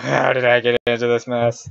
How did I get into this mess?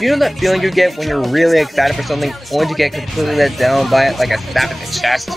You know that feeling you get when you're really excited for something only to get completely let down by it like a slap in the chest?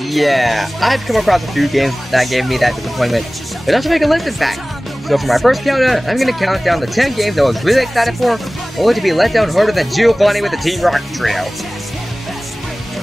Yeah, I've come across a few games that gave me that disappointment, but not to make a list in fact. So for my first countdown, I'm gonna count down the 10 games I was really excited for, only to be let down harder than Giovanni with the Team Rocket Trio.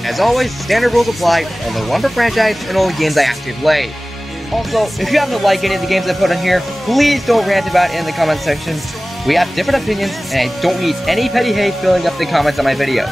As always, standard rules apply, only one per franchise, and only games I actually play. Also, if you happen to like any of the games I put on here, please don't rant about it in the comment section. We have different opinions, and I don't need any petty hate filling up the comments on my videos.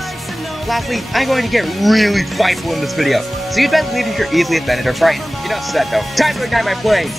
Lastly, I'm going to get really fightful in this video, so you'd best leave if you're easily offended or frightened. Enough said though, time to ignite my flames!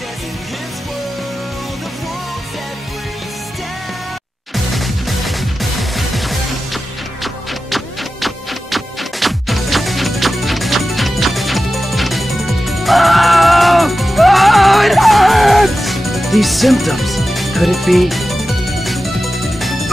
Oh! Oh, it hurts! These symptoms, could it be?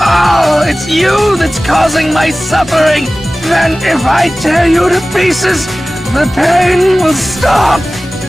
Oh, it's you that's causing my suffering! Then if I tear you to pieces, the pain will stop!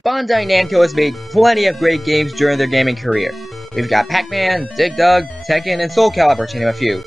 Bandai Namco has made plenty of great games during their gaming career. We've got Pac-Man, Dig Dug, Tekken, and Soul Calibur to name a few.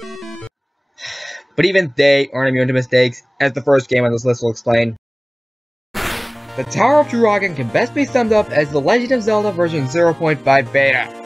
But even they aren't immune to mistakes, as the first game on this list will explain. The Tower of Druaga can best be summed up as The Legend of Zelda version 0.5 beta.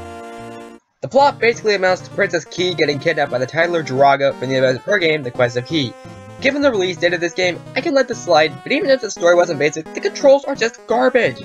The plot basically amounts to Princess Ki getting kidnapped by the titular Druaga from the event of her game, The Quest of Ki. Given the release date of this game, I can let this slide, but even if the story wasn't basic, the controls are just garbage.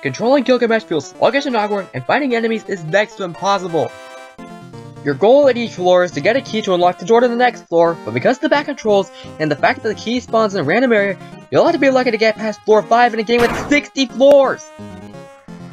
Controlling Gilgamesh feels sluggish and awkward, and fighting enemies is next to impossible. Your goal at each floor is to get a key to unlock the door to the next floor, but because of the back controls and the fact that the key spawns in a random area, you'll have to be lucky to get past floor 5 in a game with 60 floors!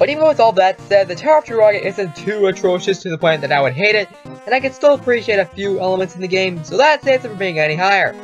But even with all that said, the Tower of Druaga isn't too atrocious to the point that I would hate it, and I can still appreciate a few elements in the game, so that saves it from being any higher.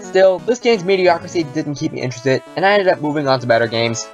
Still, this game's mediocrity didn't keep me interested, and I ended up moving on to better games.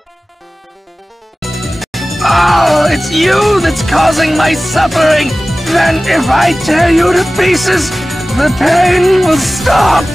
Oh, it's you that's causing my suffering! Then if I tear you to pieces, the pain will stop!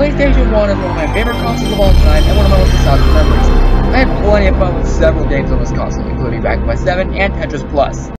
PlayStation 1 is one of my favorite consoles of all time and one of my most nostalgic memories. I had plenty of fun with several games on this console, including Quest 7 and Tetris Plus.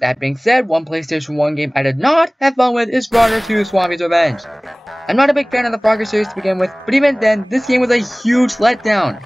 That being said, one PlayStation 1 game I did not have fun with is Frogger 2 Swampy's Revenge. I'm not a big fan of the Frogger series to begin with, but even then, this game was a huge letdown.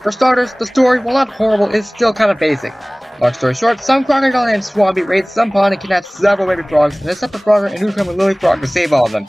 For starters, the story, while not horrible, is still kind of basic. Long story short, some crocodile named Swampy raids some pond and kidnaps several baby frogs, and it's up Frogger and newcomer Lillie Frog to save all of them.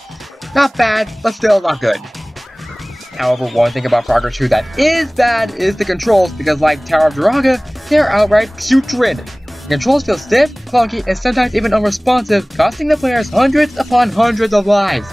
Not bad, but still not good. However, one thing about Frogger 2 that is bad is the controls, because like Tower of Druaga, they're outright putrid. The controls feel stiff, clunky, and sometimes even unresponsive, costing the players hundreds upon hundreds of lives.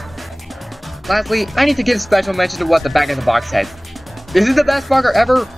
Lastly, I need to give special mention to what the back of the box says. This is the best Frogger ever?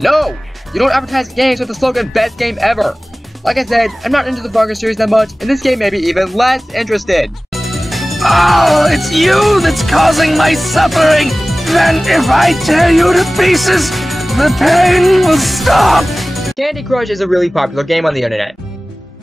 No! You don't advertise games with the slogan best game ever! Like I said, I'm not into the Frogger series that much, and this game may be even less interested. Oh, it's you that's causing my suffering! Then if I tear you to pieces, the pain will stop! Candy Crush is a really popular game on the internet.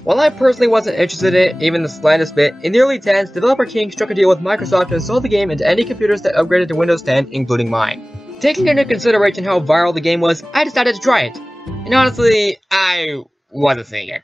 While I personally wasn't interested in it even the slightest bit, in the early 10s, developer King struck a deal with Microsoft to install the game into any computers that upgraded to Windows 10, including mine. Taking into consideration how viral the game was, I decided to try it. And honestly, I wasn't seeing it.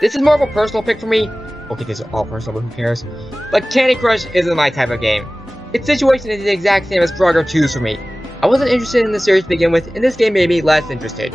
This is more of a personal pick for me. Okay, this is all personal, but who cares? But Candy Crush isn't my type of game. Its situation is the exact same as Frogger 2's for me. I wasn't interested in the series to begin with, and this game made me less interested.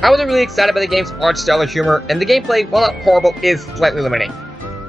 I wasn't really excited by the game's art style or humor, and the gameplay, while not horrible, is slightly limiting.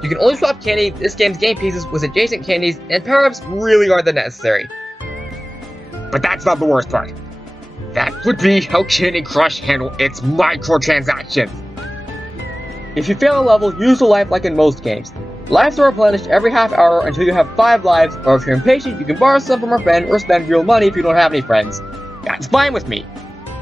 You can only swap candy this game's game pieces with adjacent candies, and power-ups really aren't that necessary. But that's not the worst part. That would be how Candy Crush handle its microtransactions. If you fail a level, use the life like in most games. Lives are replenished every half hour until you have 5 lives, or if you're impatient, you can borrow some from a friend or spend real money if you don't have any friends. That's fine with me.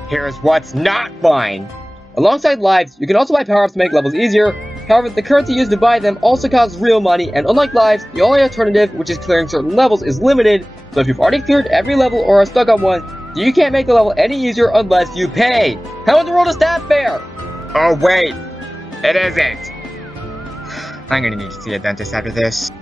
Here's what's not fine. Alongside lives, you can also buy power-ups to make levels easier, However, the currency used to buy them also costs real money, and unlike lives, the only alternative, which is clearing certain levels, is limited, so if you've already cleared every level or are stuck on one, you can't make the level any easier unless you pay. How in the world is that fair? Oh wait, it isn't. I'm gonna need to see a dentist after this.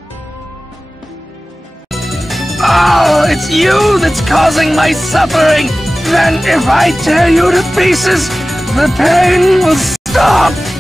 Oh, it's you that's causing my suffering! Then if I tear you to pieces, the pain will stop!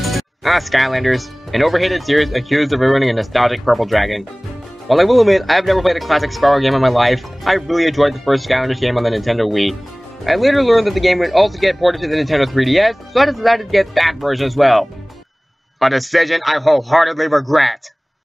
Ah, Skylanders, an overhated series accused of ruining a nostalgic Purple Dragon. While I will admit, I have never played a classic Spyro game in my life, I really enjoyed the first Skylanders game on the Nintendo Wii. I later learned that the game would also get ported to the Nintendo 3DS, so I decided to get that version as well. A decision I wholeheartedly regret.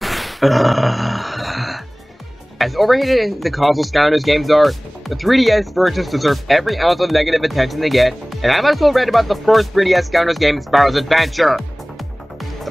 As overhated as the console Skylanders games are, the 3DS versions deserve every ounce of negative attention they get, and I'm also read about the first 3DS Skylanders game, Spyro's Adventure.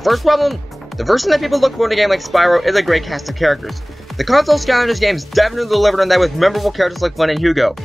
First problem, the version that people look for in a game like Spyro is a great cast of characters. The console Skylanders games definitely delivered on that with memorable characters like Flynn and Hugo.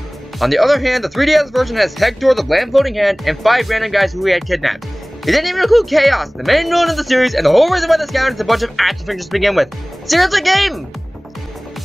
On the other hand, the 3DS version has Hector the Land Floating Hand and 5 random guys who we had kidnapped. It didn't even include Kaos, the main villain of the series, and the whole reason why the Skylanders is a bunch of action figures to begin with. Seriously game!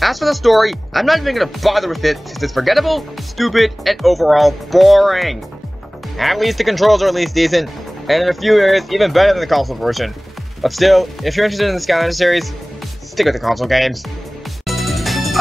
As for the story, I'm not even gonna bother with it since it's forgettable, stupid, and overall boring. At least the controls are at least decent, and in a few areas even better than the console version. But still, if you're interested in the Skylanders series, stick with the console games.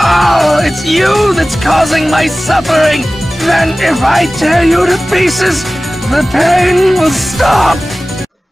Oh, it's you that's causing my suffering! Then if I tear you to pieces, the pain will stop!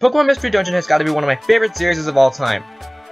Pokemon Mystery Dungeon has got to be one of my favorite series of all time.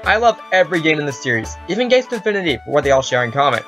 I love every game in the series, even Gates to Infinity for what they all share in common.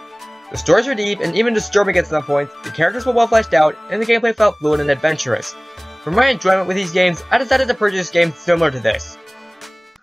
The stories are deep and even disturbing at some points, the characters were well fleshed out, and the gameplay felt fluid and adventurous. For my enjoyment with these games, I decided to purchase games similar to this.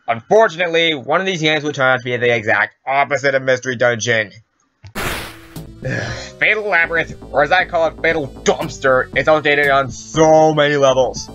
Unfortunately, one of these games would turn out to be the exact opposite of Mystery Dungeon. Fatal Labyrinth, or as I call it, Fatal Dumpster, is outdated on so many levels.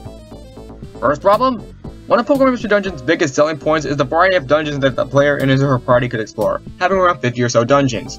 First problem? One of Pokemon Mystery Dungeon's biggest selling points is the variety of dungeons that the player and his or her party could explore, having around 50 or so dungeons.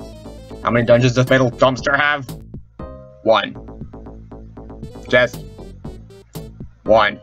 How many dungeons does Fatal Dumpster have? One. Just one.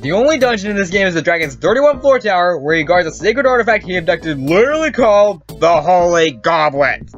The only dungeon in this game is the Dragon's 31 floor tower, where he guards a sacred artifact he abducted, literally called the Holy Goblet.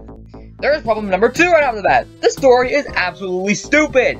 There's problem number two right off the bat. The story is absolutely stupid.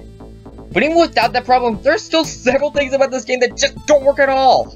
But even without that problem, there's still several things about this game that just don't work at all.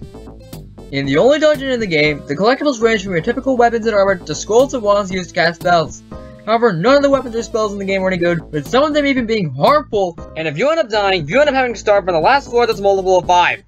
In the only dungeon in the game, the collectibles range from your typical weapons and armor to scrolls and wands used to cast spells. However, none of the weapons or spells in the game are any good, with some of them even being harmful, and if you end up dying, you end up having to start from the last floor that's multiple of 5.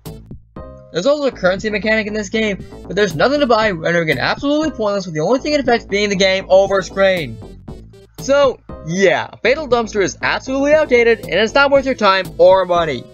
There's also a currency mechanic in this game, but there's nothing to buy, rendering it absolutely pointless with the only thing it affects being the game over screen. So, yeah, Fatal Dumpster is absolutely outdated, and it's not worth your time or money.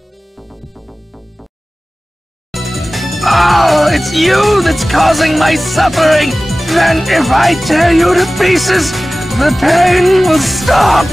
Oh, it's you that's causing my suffering! Then if I tear you to pieces, the pain will stop!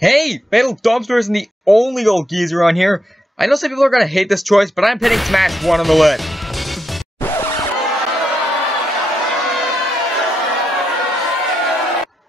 Hey, Fatal Dumpster isn't the only old geezer on here. I know some people are gonna hate this choice, but I'm pitting Smash 1 on the list.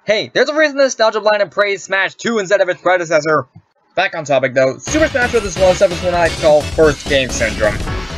Hey, there's a reason the Nostalgia Blind praised Smash 2 instead of its predecessor. Back on topic though, Super Smash Bros. One suffers from what I call first game syndrome.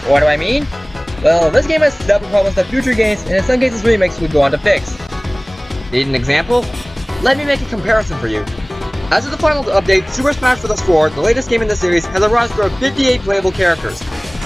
What do I mean? Well, this game has several problems that future games, and in some cases remakes, would go on to fix. Need an example? Let me make a comparison for you. As of the final update, Super Smash Bros. 4, the latest game in the series, has a roster of 58 playable characters.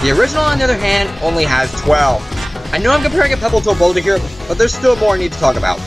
The original, on the other hand, only has 12. I know I'm comparing a pebble to a boulder here, but there's still more I need to talk about.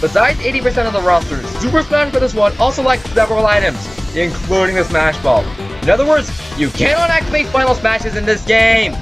Besides 80% of the roster, Super Smash Bros. For this 1 also lacks several items, including the Smash Ball. In other words, you cannot activate Final Smashes in this game!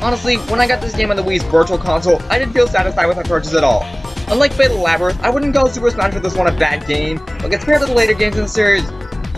Honestly, when I got this game on the Wii's Virtual Console, I didn't feel satisfied with my purchase at all. Unlike Fatal Labyrinth, I wouldn't call Super Smash Bros. This 1 a bad game, but compared to the later games in the series,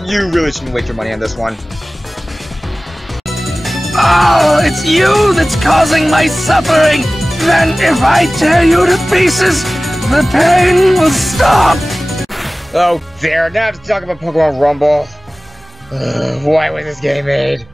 you really shouldn't waste your money on this one. Oh, it's you that's causing my suffering! Then if I tear you to pieces, the pain will stop! Oh dear, now to talk about Pokemon Rumble. Uh, why was this game made?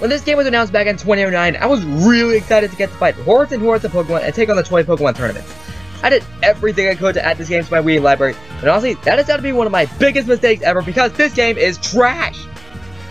When this game was announced back in 2009, I was really excited to get to fight hordes and hordes of Pokemon and take on the toy Pokemon tournaments. I did everything I could to add this game to my Wii library, and honestly, that has got to be one of my biggest mistakes ever because this game is trash!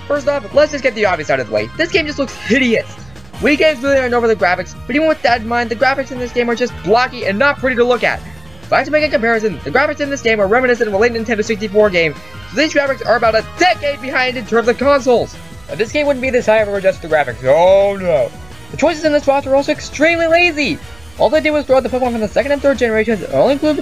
First off, let's just get the obvious out of the way. This game just looks hideous. Wii games really aren't over the graphics, but even with that in mind, the graphics in this game are just blocky and not pretty to look at. If I had to make a comparison, the graphics in this game are reminiscent of a late Nintendo 64 game, so these graphics are about a decade behind in terms of consoles. This game wouldn't be this high if it were just the graphics. Oh no. The choices in this roster are also extremely lazy. All they did was throw out the Pokemon from the second and third generations and only include the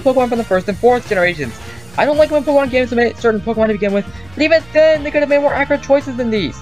Pokemon from the first and fourth generations. I don't like when Pokemon games omit certain Pokemon to begin with, but even then, they could have made more accurate choices than these.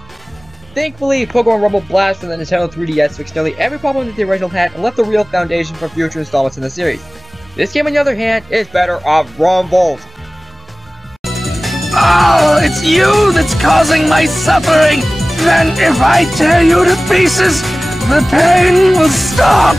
Thankfully, Pokemon Rumble Blast from the Nintendo 3DS fixed nearly every problem that the original had and left the real foundation for future installments in the series. This game, on the other hand, is better off Rumbles. Oh, it's you that's causing my suffering! Then if I tear you to pieces, the pain will stop!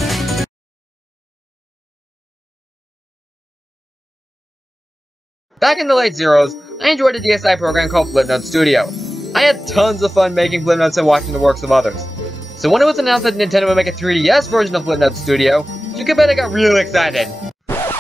Back in the late zeros, I enjoyed a DSi program called Flipnote Studio. I had tons of fun making Flipnotes and watching the works of others. So when it was announced that Nintendo would make a 3DS version of Flipnote Studio, you can bet I got really excited.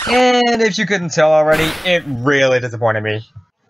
And if you couldn't tell already, it really disappointed me.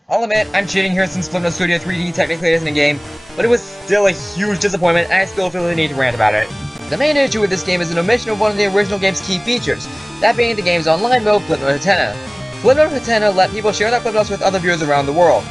I'll admit, I'm cheating here since Flipnote Studio 3D technically isn't a game, but it was still a huge disappointment and I still feel the need to rant about it. The main issue with this game is an omission of one of the original game's key features, that being the game's online mode Flipnote Antenna. Flipnote Antenna let people share their Flipnotes with other viewers around the world.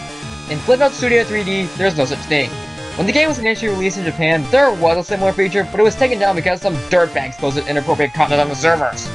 In Flipnote Studio 3D, there's no such thing. When the game was initially released in Japan, there was a similar feature, but it was taken down because some dirtbags posted inappropriate content on the servers.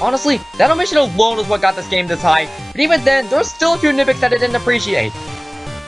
Honestly, that omission alone is what got this game this high, but even then, there were still a few nitpicks that I didn't appreciate.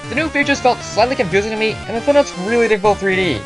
The new features felt slightly confusing to me, and the Flipnotes really didn't feel 3D.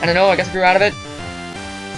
I don't know, I guess I grew out of it.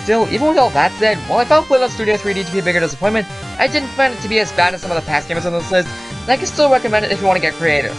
Still, even with all that said, while I found Flipnote Studio 3D to be a bigger disappointment, I didn't find it to be as bad as some of the past games on this list, and I can still recommend it if you want to get creative.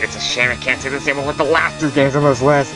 It's a shame I can't say the same with the last two games on this list.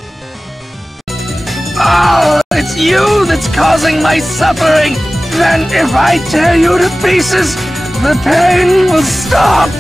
Oh, it's you that's causing my suffering! Then if I tear you to pieces, the pain will stop!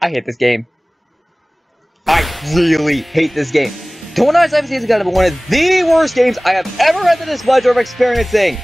I hate this game. I really hate this game. Life is gotta be one of the worst games I have ever had the displeasure of experiencing.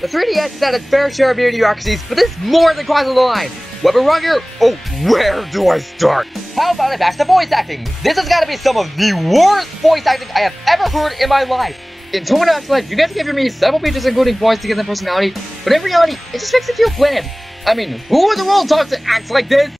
The 3DS has had its fair share of idiosyncrasies, but this is more than crosses the line. Weapon wrong here? Oh, where do I start? How about back to voice acting? This has got to be some of the worst voice acting I have ever heard in my life. In Tomodachi Life, you get to give your Mii several features including voice to give them personality, but in reality, it just makes it feel bland. I mean, who in the world talks and acts like this?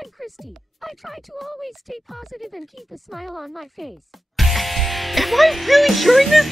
I'm Christy. I try to always stay positive and keep a smile on my face. Am I really hearing this?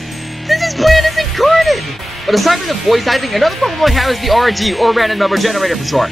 This is bland as incarnate! But aside from the voice acting, another problem I have is the RNG, or random number generator for short.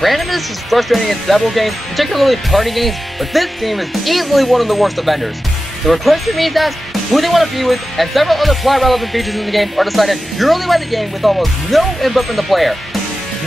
Randomness is frustrating in several games, particularly party games, but this game is easily one of the worst offenders. The request your means ask who they want to be with, and several other plot-relevant features in the game are decided purely by the game with almost no input from the player.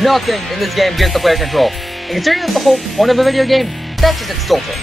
Nothing in this game gives the player control. And considering that's the whole point of a video game, that's just insulting.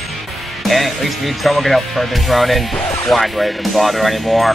And at least me and Tomo can help turn things around and why do I even bother anymore?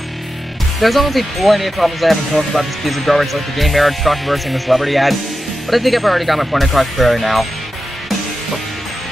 There's honestly plenty of problems I haven't talked about this piece of garbage like the game marriage controversy and the celebrity ad, but I think I've already got my point across clearly now.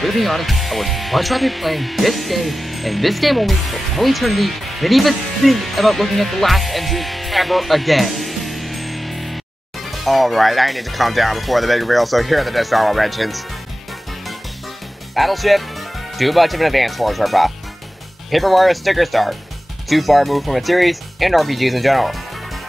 To be honest, I would much rather be playing this game and this game only for all eternity than even think about looking at the last entry ever again. Alright, I need to calm down before the big reveal, so here are the dishonorable mentions. Battleship, too much of an Advance Wars ripoff. Paper Mario Sticker Star, too far removed from a series and RPGs in general.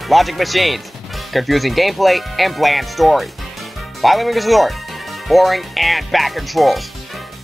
Logic Machines, confusing gameplay and bland story. Violent Resort, boring and bad controls.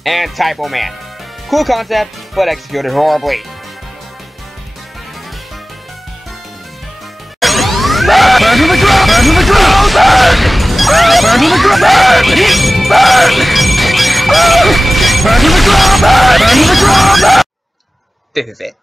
And Typoman, cool concept, but executed horribly. Burn to the ground! Burn to the ground! Burn! Burn to the ground! Burn! Burn! To the ground! Burn to the ground! This is it.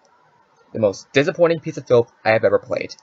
The most disappointing piece of filth I have ever played.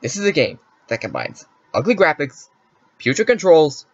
This is a game that combines ugly graphics, putrid controls,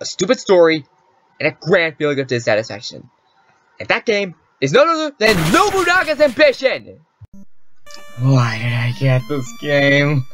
a stupid story, and a grand feeling of dissatisfaction. And that game is none other than Nobunaga's Ambition! Why did I get this game?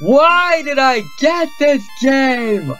Why did I get this game?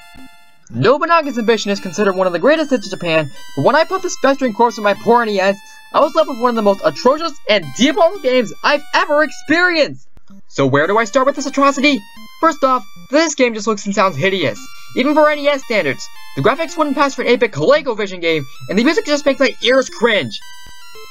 Nobunaga's Ambition is considered one of the greatest hits of Japan, but when I put this festering corpse in my poor NES, I was left with one of the most atrocious and diabolical games I've ever experienced! So where do I start with this atrocity? First off, this game just looks and sounds hideous, even for NES standards. The graphics wouldn't pass for an 8-bit ColecoVision game, and the music just makes my ears cringe.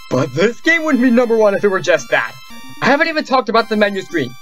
But this game wouldn't be number one if it were just that. I haven't even talked about the menu screen.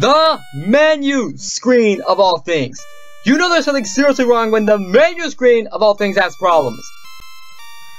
The menu screen of all things. You know there's something seriously wrong when the menu screen of all things has problems.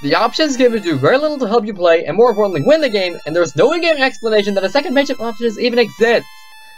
The options given do very little to help you play, and more importantly, win the game, and there's no in-game explanation that a second of options even exists.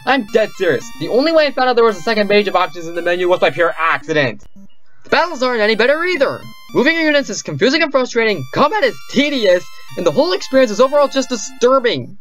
I'm dead serious. The only way I found out there was a second page of options in the menu was by pure accident. The battles aren't any better either. Moving your units is confusing and frustrating, combat is tedious, and the whole experience is overall just disturbing.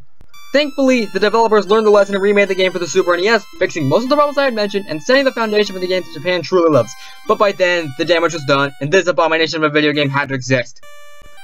Thankfully, the developers learned the lesson and remade the game for the Super NES, fixing most of the problems I had mentioned and setting the foundation for the game that Japan truly loves. But by then, the damage was done, and this abomination of a video game had to exist.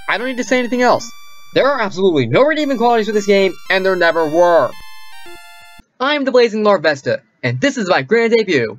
I don't need to say anything else. There are absolutely no redeeming qualities for this game, and there never were. I'm the Blazing Larvesta, and this is my grand debut.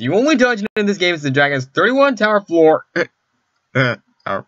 The only dungeon in this game is the dragon's 31 tower floor. tower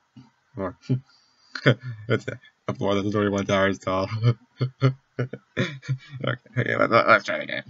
floor. That's a floor that's 31 towers tall. okay, okay let, us try it again.